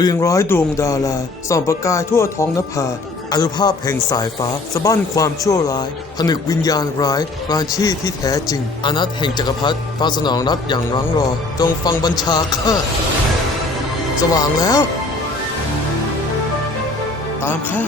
เรียงร้อยดวงดาราส่องประกายทั่วท้องนภาอนุภาพแห่งสายฟ้าสะบั้นความชั่วร้าย ผนึกวิญญาณร้ายราชีที่แท้จริง อนัตแห่งจักรพรรดิฟังสนองรับอย่างรั้งรอ จงฟังบัญชาข้าสว่างแล้ว ตามข้า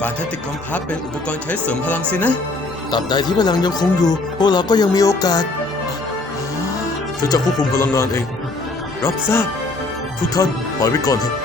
บานทัติกรรมพับเป็นอุปกรณ์ใช้เสริมพลังสินะตราบใดที่พลังยังคงอยู่ พวกเราก็ยังมีโอกาสฉันจะควบคุมพลังงานเอง รับทราบทุกท่านปล่อยไว้ก่อนเถอะเฮ้ย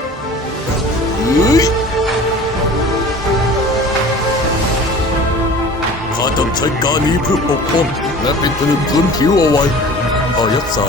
ข้าต้องใช้การนี้เพื่อปกป้องและเป็นผนึกพื้นผิวเอาไว้อายักษา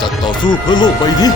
จัดต่อสู้เพื่อโลกใบนี้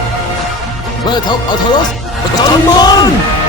แม่ทัพอัธารัสประจำมัน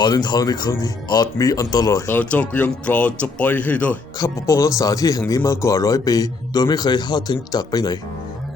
การเดินทางในครั้งนี้อาจมีอันตราย แต่เจ้าก็ยังตราจะไปให้ได้ ข้าปกป้องรักษาที่แห่งนี้มากว่าร้อยปี โดยไม่เคยทอดทิ้งจากไปไหน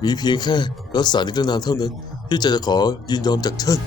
มีเพียงแค่รักษานิรนามเท่านั้น ที่จะจะขอยินยอมจากท่าน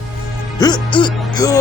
ฮึอึโอ้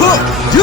ฮะย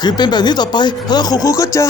คือเป็นแบบนี้ต่อไปพลังของคุณก็จะ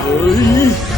เฮ้ย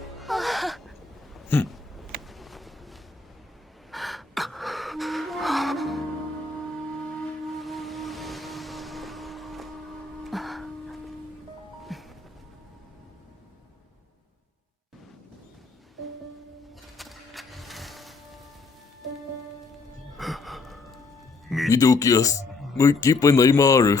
วิดูเกียสเมื่อกี้ไปไหนมาหรือ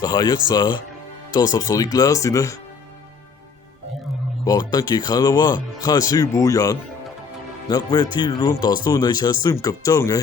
สหายยักษาเจ้าสับสนอีกแล้วสินะ บอกตั้งกี่ครั้งแล้วว่าข้าชื่อบูหยาง นักเวทที่ร่วมต่อสู้ในแชซึมกับเจ้าไง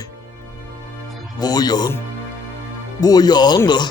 บูหยาง บูหยางเหรอ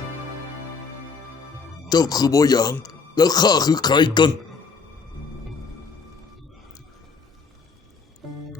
เจ้าคือบูหยาง แล้วข้าคือใครกัน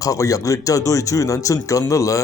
ข้าก็อยากเรียกเจ้าด้วยชื่อนั้นเช่นกันนั่นแหละ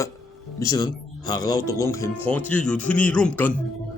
มิฉะนั้น หากเราตกลงเห็นพ้องที่จะอยู่ที่นี่ร่วมกัน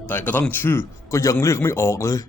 แต่กระทั่งชื่อก็ยังเรียกไม่ออกเลย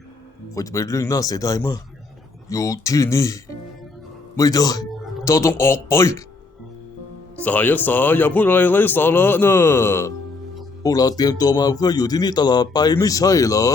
คงจะเป็นเรื่องน่าเสียดายมาก อยู่ที่นี่ ไม่ได้ เจ้าต้องออกไปสหายยักษ์สาอย่าพูดอะไรไร้สาระนะพวกเราเตรียมตัวมาเพื่ออยู่ที่นี่ตลอดไปไม่ใช่เหรอ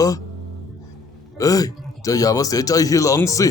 เอ้ยจะอย่ามาเสียใจทีหลังสิ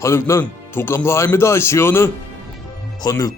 ผนึกนั่นถูกทำลายไม่ได้เชียวนะผนึก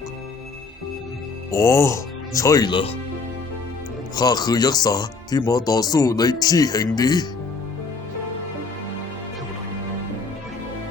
โอ้ใช่เหรอ ข้าคือยักษ์สาที่มาต่อสู้ในที่แห่งนี้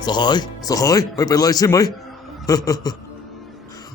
สหาย สหาย ไม่เป็นไรใช่ไหม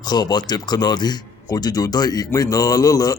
ข้าบาดเจ็บขนาดนี้คงจะอยู่ได้อีกไม่นานแล้วแหละ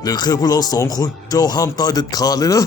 เหลือแค่พวกเราสองคน เจ้าห้ามตายเด็ดขาดเลยนะ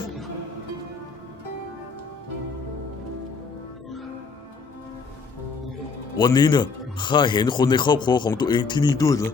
วันนี้เนี่ยข้าเห็นคนในครอบครัวของตัวเองที่นี่ด้วยเหรอ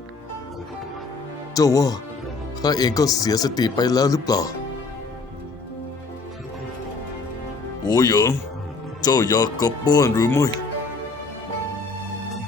เจ้าว่าข้าเองก็เสียสติไปแล้วหรือเปล่าโอ้หยงเจ้าอยากกลับบ้านหรือไม่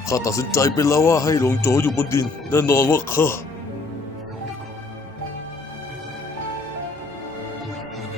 ข้าตัดสินใจไปแล้วว่าให้หลวงโจอยู่บนดินแน่นอนว่าข้า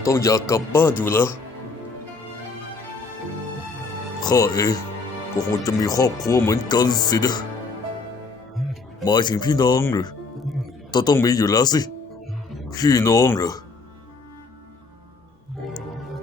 ต้องอยากกลับบ้านอยู่แล้วข้าเองก็คงจะมีครอบครัวเหมือนกันสินะหมายถึงพี่น้องหรือ ต้องต้องมีอยู่แล้วสิ พี่น้องเหรอ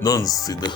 นั่นสินะ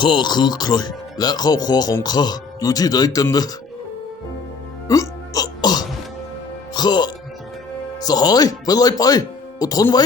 ข้าคือใคร และครอบครัวของข้าอยู่ที่ไหนกันนะข้าสหายเป็นไรไป อดทนไว้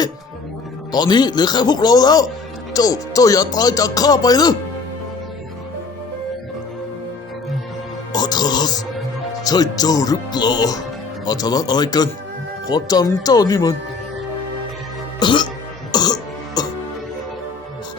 ตอนนี้เหลือแค่พวกเราแล้ว เจ้าเจ้าอย่าตายจากข้าไปนะอาเทรัสใช่เจ้าหรือเปล่าอาเทรัสอะไรกัน ขอจำเจ้านี่มัน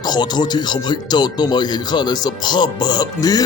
ขอโทษที่ทำให้เจ้าต้องมาเห็นข้าในสภาพแบบนี้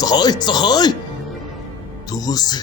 สหายสหาย ดูสิ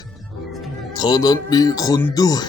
เท่านั้นมีคนด้วย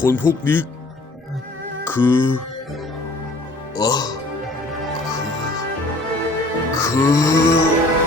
คนพวกนี้ คืออะคือคือ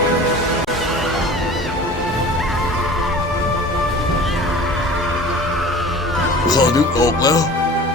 ข้านึกออกแล้ว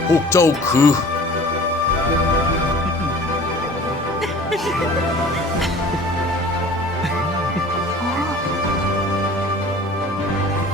พวกเจ้าคือ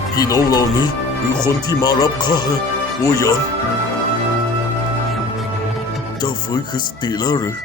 พี่น้องเหล่านี้คือคนที่มารับข้านะโอหยางเจ้าฟื้นคือสติแล้วหรือ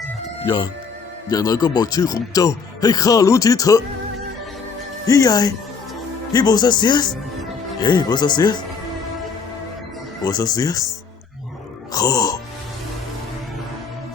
อย่าง อย่างน้อยก็บอกชื่อของเจ้า ให้ข้ารู้ทีเถอะ พี่ใหญ่ พี่โบซาเซียส เฮ้ยโบซาเซียส โบซาเซียสข้า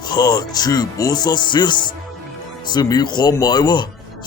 ข้าชื่อโบซาเซียสซึ่งมีความหมายว่า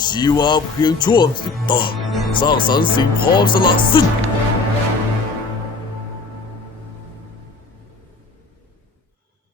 ชีวาเพียงชั่วพริบตา สร้างสรรค์สิ่งพร้อมสละสิ้น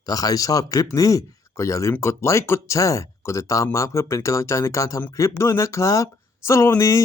ถ้าใครชอบคลิปนี้ ก็อย่าลืมกดไลค์กดแชร์ กดติดตามมาเพื่อเป็นกำลังใจในการทำคลิปด้วยนะครับสำหรับวันนี้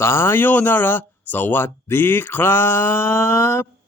สายโยนาระ สวัสดีครับ